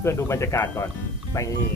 เพื่อนๆดูบรรยากาศก่อนนี่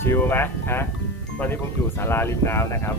ชิลไหมฮะตอนนี้ผมอยู่ศาลาริมน้ำนะครับ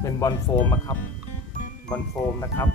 เป็นบอลโฟมนะครับบอลโฟมนะครับ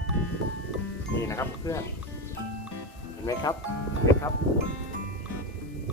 นี่นะครับเพื่อนเห็นไหมครับเห็นไหมครับ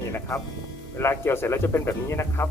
นี่นะครับ วลาเกี่ยวเสร็จแล้วจะเป็นแบบนี้นะครับ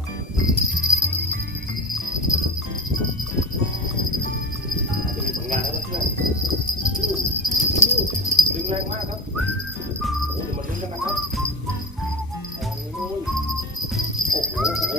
อาจจะมีผลงานแล้วเพื่อนดึงแรงมากครับโอ้โหเดี๋ยวมาลุ้นกันนะครับโอ้ยโอ้โหโอ้โห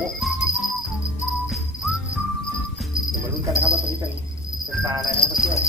เดี๋ยวมาลุ้นกันนะครับว่าตัวนี้เป็นเป็นปลาอะไรนะครับเพื่อน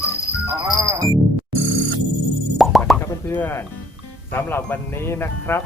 อ๋อสวัสดีครับเพื่อนๆสำหรับวันนี้นะครับ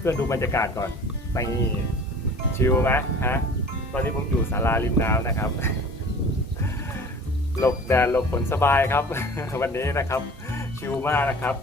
เพื่อนๆดูบรรยากาศก่อน นี่ชิลไหมฮะ ตอนนี้ผมอยู่ศาลาริมน้ำนะครับ หลบแดดหลบฝนสบายครับ วันนี้นะครับ ชิลมากนะครับ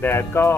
แดดก็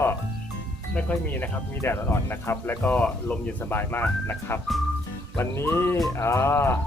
ไม่ค่อยมีนะครับ มีแดดอ่อนๆนะครับ แล้วก็ลมเย็นสบายมากนะครับ วันนี้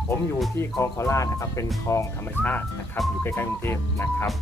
ผมอยู่ที่คลองโคราชนะครับ เป็นคลองธรรมชาตินะครับ อยู่ใกล้ๆกรุงเทพนะครับ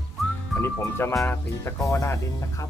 วันนี้ผมจะมาตีตะก้อหน้าดินนะครับ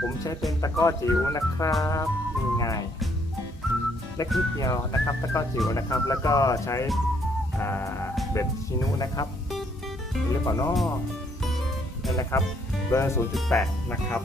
ผมใช้เป็นตะก้อจิ๋วนะครับนี่ง่าย เล็กนิดเดียวนะครับตะก้อจิ๋วนะครับ แล้วก็ใช้อ่าเบ็ดชินุนะครับหรือเปล่านาะนั่นนะครับเบอร์ 0.8 นะครับ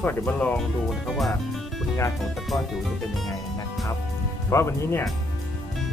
ก็เดี๋ยวมาลองดูนะครับว่าผลงานของตะก้อจิ๋วจะเป็นยังไงนะครับเพราะว่าวันนี้เนี่ย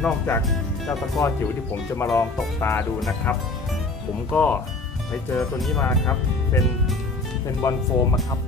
นอกจากเจ้าตะก้อจิ๋วที่ผมจะมาลองตกปลาดูนะครับ ผมก็ไปเจอตัวนี้มาครับ เป็นเป็นบอลโฟมนะครับ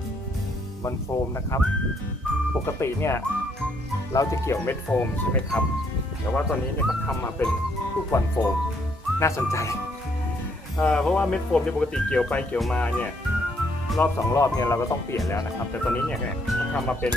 บอลโฟมนะครับ ปกติเนี่ย เราจะเกี่ยวเม็ดโฟมใช่ไหมครับ แต่ว่าตอนนี้เนี่ยเขาทำมาเป็นลูกบอลโฟมน่าสนใจเเพราะว่าเม็ดโฟมที่ปกติเกี่ยวไปเกี่ยวมาเนี่ยรอบสองรอบเนี่ยเราก็ต้องเปลี่ยนแล้วนะครับ แต่ตอนนี้เนี่ยเขาทำมาเป็น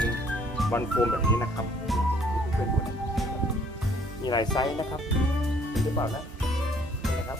บอลโฟมแบบนี้นะครับเพื่อนๆดูนะมีหลายไซส์นะครับเห็นหรือเปล่านะนนะครับ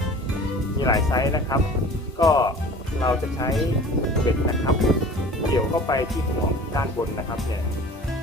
มีหลายไซส์นะครับ ก็เราจะใช้เบ็ดนะครับ เกี่ยวเข้าไปที่หัวด้านบนนะครับเนี่ย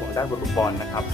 หัวด้านบนลูกบอลนะครับ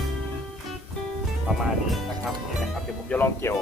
ประมาณนี้นะครับนี่นะครับเดี๋ยวผมจะลองเกี่ยว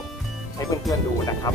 ให้เพื่อนๆดูนะครับ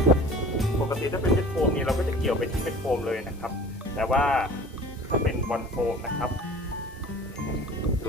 ปกติถ้าเป็นเม็ดโฟมนี่เราก็จะเกี่ยวไปที่เม็ดโฟมเลยนะครับ แต่ว่าถ้าเป็นบอลโฟมนะครับ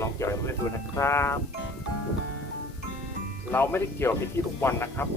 ลองเกี่ยวให้เพื่อนดูนะครับ เราไม่ได้เกี่ยวไปที่ลูกบอลนะครับ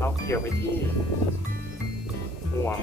เราเกี่ยวไปที่ห่วง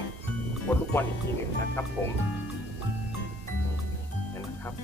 บนลูกบอลอีกทีหนึ่งนะครับ ผมเห็นไหมครับ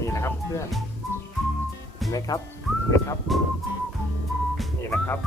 นี่นะครับเพื่อนเห็นไหมครับเห็นไหมครับ นี่นะครับ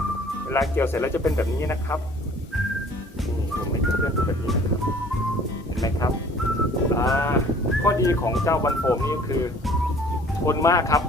เวลาเกี่ยวเสร็จแล้วจะเป็นแบบนี้นะครับนี่ผมไม่เพื่อนๆดูแบบนี้นะครับ เห็นไหมครับอ่าข้อดีของเจ้าบันโฟมนี่ก็คือทนมากครับ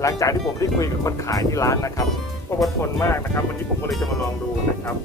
หลังจากที่ผมได้คุยกับคนขายที่ร้านนะครับก็ว่าทนมากนะครับ วันนี้ผมก็เลยจะมาลองดูนะครับ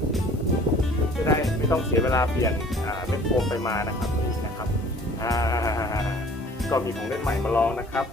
จะได้ไม่ต้องเสียเวลาเปลี่ยนเม็ดโฟมไปมานะครับนี่นะครับอ่า ก็มีของเล่นใหม่มาลองนะครับ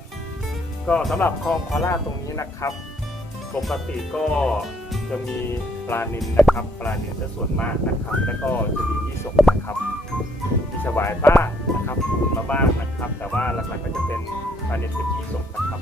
ก็สำหรับคลองคอล่าตรงนี้นะครับ ปกติก็จะมีปลานิลนะครับปลานิลจะส่วนมากนะครับ แล้วก็จะมียี่สกนะครับมีสวายบ้างนะครับมาบ้างนะครับ แต่ว่าหลักๆก็จะเป็นปลาเน็ตกับยี่สกนะครับ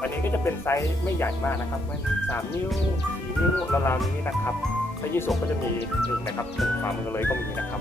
ปลาน็ตก็จะเป็นไซส์ไม่ใหญ่มากนะครับมันสามนิ้วสี่นิ้วราวๆนี้นะครับถ้ายี่สกก็จะมีหนึ่งนะครับหนึ่งฝ่ามือเลยก็มีนะครับ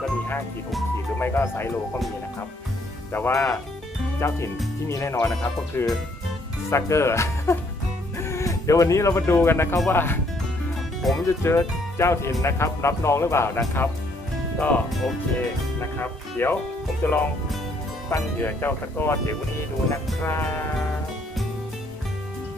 ก็มีห้าขีดหกขีดหรือไม่ก็ไซส์โลก็มีนะครับ แต่ว่าเจ้าถิ่นที่มีแน่นอนนะครับก็คือซักเกอร์เดี๋ยววันนี้เรามาดูกันนะครับว่า ผมจะเจอเจ้าถิ่นนะครับรับน้องหรือเปล่านะครับ ก็โอเคนะครับ เดี๋ยวผมจะลองปั้นเหยื่อเจ้าตะกร้อเดี๋ยววันนี้ดูนะครับ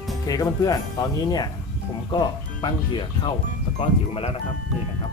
โอเคก็เพื่อนๆตอนนี้เนี่ยผมก็ปั้นเหยื่อเข้าตะกร้อจิ๋วมาแล้วนะครับนี่นะครับ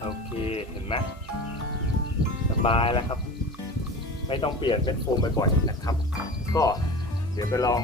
โอเคเห็นไหมสบายแล้วครับ ไม่ต้องเปลี่ยนเป็นโฟมบ่อยๆนะครับ ก็เดี๋ยวไปลอง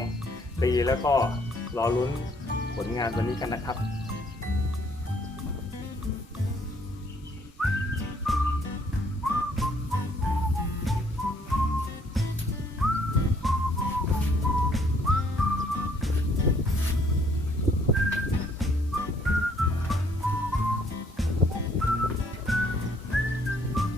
ตีแล้วก็รอลุ้นผลงานวันนี้กันนะครับ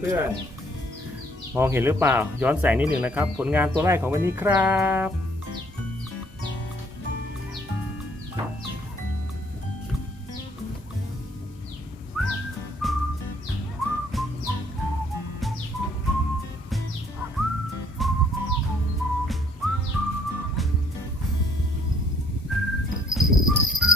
เพื่อนๆมองเห็นหรือเปล่า ย้อนแสงนิดหนึ่งนะครับ ผลงานตัวแรกของวันนี้ครับ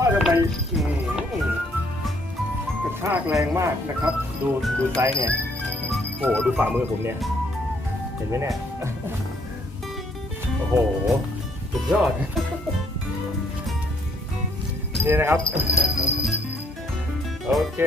ว่าทำไมอืมกระชากแรงมากนะครับ ดูดูไซส์เนี่ย โอ้โห ดูฝ่ามือผมเนี่ย เห็นไหมเนี่ย โอ้โห สุดยอด นี่นะครับ โอเค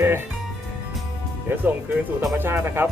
เดี๋ยวส่งคืนสู่ธรรมชาตินะครับ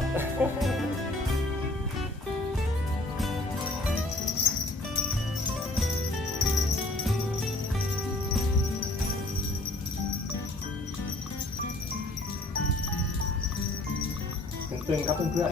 ตึงครับเพื่อน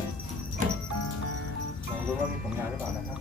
ๆลองดูว่ามีผลงานหรือเปล่านะครับ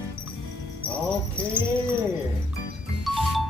โอเค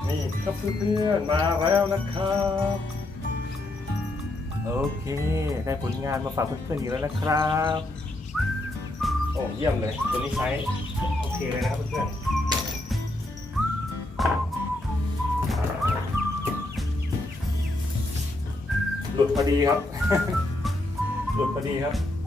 นี่ครับเพื่อนๆมาแล้วนะครับ โอเค ได้ผลงานมาฝากเพื่อนๆอีกแล้วนะครับ โอ้เยี่ยมเลย ตัวนี้ใช้โอเคเลยนะครับเพื่อนๆหลุดพอดีครับ หลุดพอดีครับ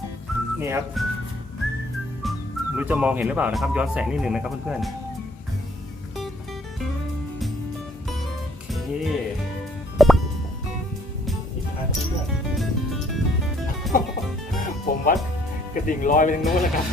นี่ครับรู้จะมองเห็นหรือเปล่านะครับ ย้อนแสงนิดหนึ่งนะครับเพื่อนๆโอเคอีกอันเพื่อนผมวัดกระดิ่งลอยไปทางโน้นนะครับ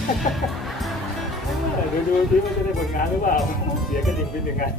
ดูดูที่มันจะได้ผลงานหรือเปล่าเสียกระดิ่งไปหนึ่งอัน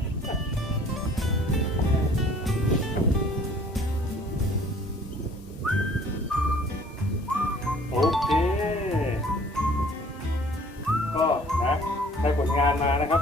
งานมานะครับ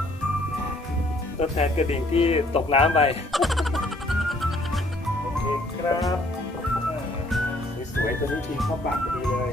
ทดแทนกระดิ่งที่ตกน้ำไปโอเคครับอ่สวยๆตัวนี้กินเข้าปากพอดีเลย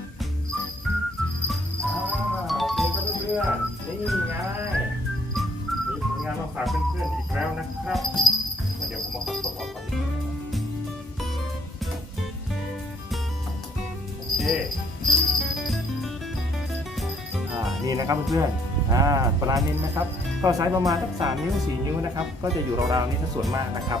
พื่อนๆอ่าปลานินนะครับ ก็ไซส์ประมาณสักสามนิ้วสี่นิ้วนะครับ ก็จะอยู่ราวๆนี้ซะส่วนมากนะครับ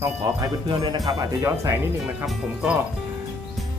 ต้องขออภัยเพื่อนๆด้วยนะครับ อาจจะย้อนแสงนิดนึงนะครับ ผมก็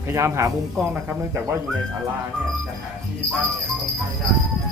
พยายามหามุมกล้องนะครับ เนื่องจากว่าอยู่ในศาลาเนี่ยจะหาที่ตั้งเนี่ยค่อนข้างยาก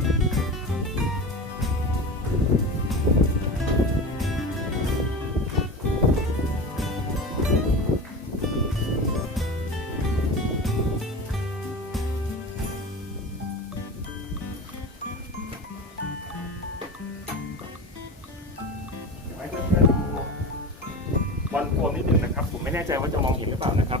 น่ใจว่าจะมองเห็นหรือเปล่านะครับ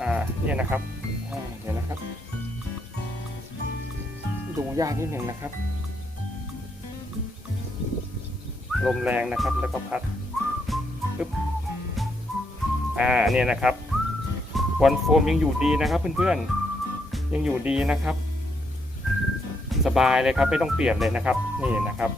อ่าเนี่ยนะครับเดี๋ยวนะครับ ดูยากนิดหนึ่งนะครับ ลมแรงนะครับแล้วก็พัดปึ๊บอ่าเนี่ยนะครับ วันโฟมยังอยู่ดีนะครับเพื่อนๆยังอยู่ดีนะครับ สบายเลยครับไม่ต้องเปลี่ยนเลยนะครับ นี่นะครับ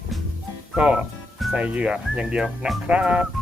ก็ใส่เหยื่ออย่างเดียวนะครับ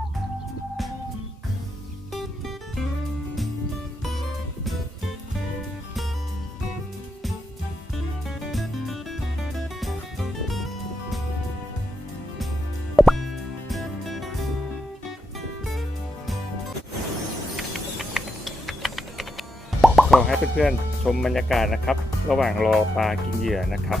ก็ให้เพื่อนๆชมบรรยากาศนะครับ ระหว่างรอปลากินเหยื่อนะครับ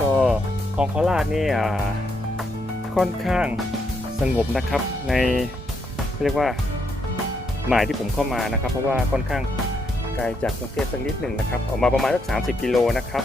ก็ของโคราชนี่อ่าค่อนข้างสงบนะครับ ในเรียกว่าหมายที่ผมเข้ามานะครับ เพราะว่าค่อนข้างไกลจากกรุงเทพสักนิดหนึ่งนะครับออกมาประมาณสัก30 กิโลนะครับ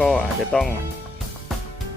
ก็อาจจะต้อง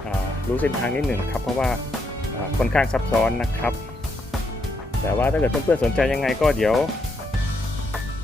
อรู้เส้นทางนิดหนึ่งครับ เพราะว่าค่อนข้างซับซ้อนนะครับ แต่ว่าถ้าเกิดเพื่อนๆสนใจยังไงก็เดี๋ยว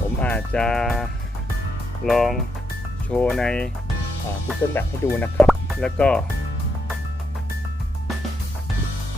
ผมอาจจะลองโชว์ในอ่า Google Map ให้ดูนะครับ แล้วก็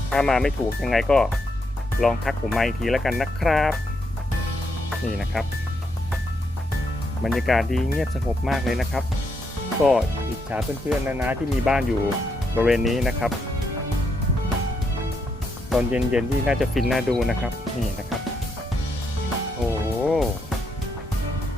ถ้ามาไม่ถูกยังไงก็ลองทักผมมาอีกทีแล้วกันนะครับ นี่นะครับ บรรยากาศดีเงียบสงบมากเลยนะครับ ก็อิจฉาเพื่อนๆนะนะที่มีบ้านอยู่บริเวณนี้นะครับ ตอนเย็นๆที่น่าจะฟินน่าดูนะครับ นี่นะครับ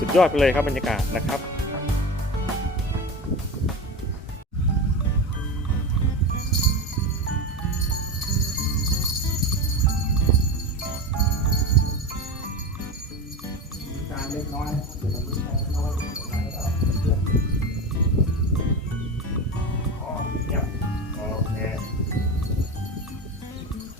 สุดยอดไปเลยครับบรรยากาศนะครับ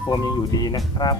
โฟมยังอยู่ดีนะครับ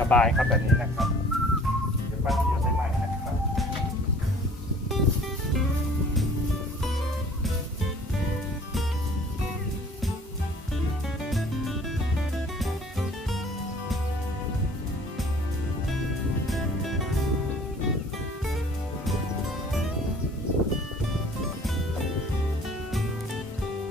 สบายๆครับแบบนี้นะครับ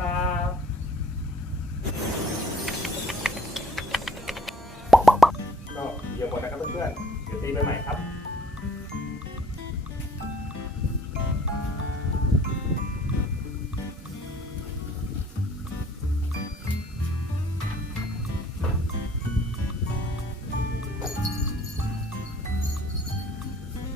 ครับก็เดี๋ยวหมดนะครับเพื่อนเดี๋ยวตีไปใหม่ครับ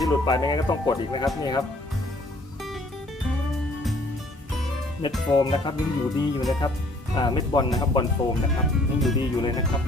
ที่หลุดไปไม่งั้นก็ต้องกดอีกนะครับนี่ครับเม็ดโฟมนะครับยังอยู่ดีอยู่นะครับอ่าเม็ดบอลนะครับบอลโฟมนะครับยังอยู่ดีอยู่เลยนะครับ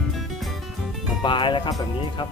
สบายแล้วครับแบบนี้ครับ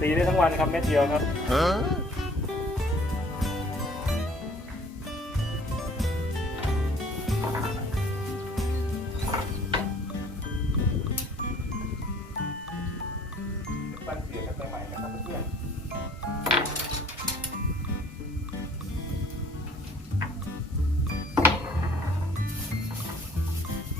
ตีได้ทั้งวันครับเม็ดเดียวครับ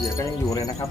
เหยื่อก็ยังอยู่เลยนะครับ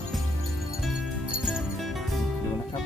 ดูนะครับ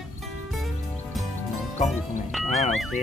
ไหนกล้องอยู่ตรงไหนอ่าโอเค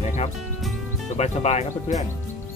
เนี่ยครับ สบายๆครับเพื่อน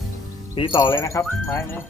ๆตีต่อเลยนะครับไม้นี้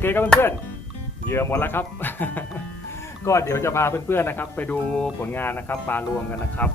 เคครับเพื่อนๆเหยื่อหมดแล้วครับ ก็เดี๋ยวจะพาเพื่อนๆนะครับ ไปดูผลงานนะครับปลารวมกันนะครับ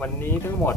วันนี้ทั้งหมด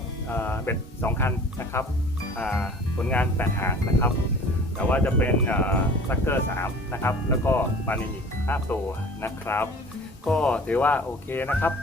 เบ็ดสองคันนะครับผลงานแปดหางนะครับ แต่ว่าจะเป็นซักเกอร์สามนะครับ แล้วก็ปลานิลอีกห้าตัวนะครับ ก็ถือว่าโอเคนะครับ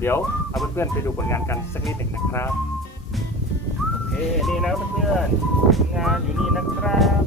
เดี๋ยวเอาเพื่อนๆไปดูผลงานกันสักนิดหนึ่งนะครับโอเคนี่นะเพื่อนๆผลงานอยู่นี่นะครับ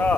ก็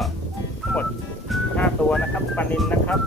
ทั้งหมด 5 ตัวนะครับปลานินนะครับ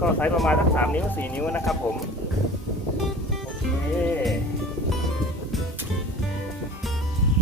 ก็ไซส์ประมาณสัก3นิ้ว4นิ้วนะครับ ผมโอเค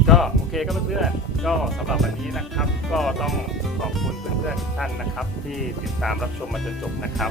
ก็โอเคก็เพื่อนๆก็สำหรับวันนี้นะครับ ก็ต้องขอบคุณเพื่อนๆทุกท่านนะครับ ที่ติดตามรับชมมาจนจบนะครับ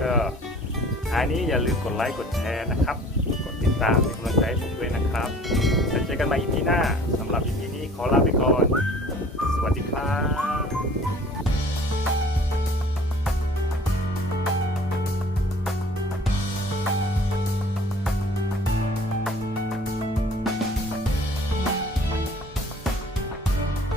ก็ท้ายนี้อย่าลืมกดไลค์กดแชร์นะครับกดติดตามเป็นกำลังใจให้ผมด้วยนะครับแล้วเจอกันใหม่ EP หน้าสำหรับ EP นี้ขอลาไปก่อน สวัสดีครับ